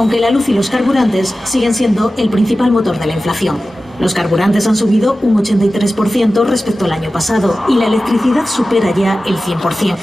aunque la luz y los carburantes siguen siendo el principal motor de la inflación. Los carburantes han subido un 83% respecto al año pasado y la electricidad supera ya el 100%.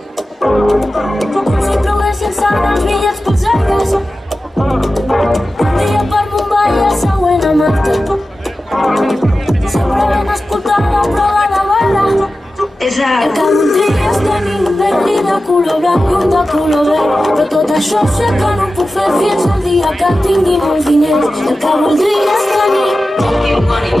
Unde este din Berlin Acolo blanc, unde acolo verde Pe tot așa și ca nu puc fe fiecare zi Ca timp din ordinez Dacă mândrie este din Berlin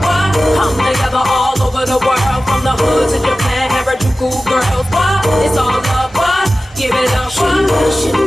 What? Come together all over the world, from the hood to Japan, Harajuku girls. Why It's all love. What? Give it up.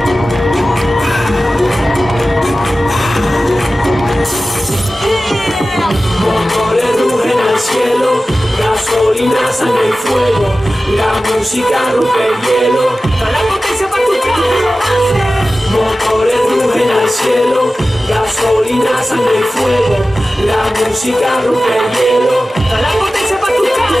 La música rompe el hielo. Da la potencia para tu cara.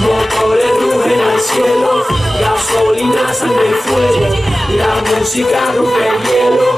Motores rugen al cielo, gasolina sale el fuego. La música rompe el hielo.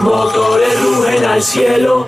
Motores rugen al cielo.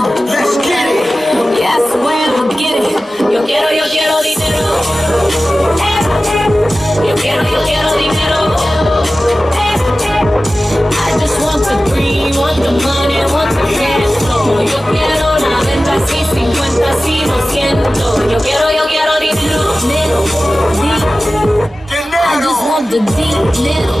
the deep little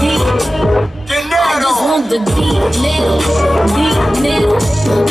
deep. I just want the deep little deep little.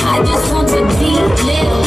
I just want the deep little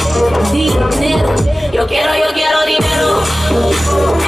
deep little. Yo quiero, yo quiero dinero.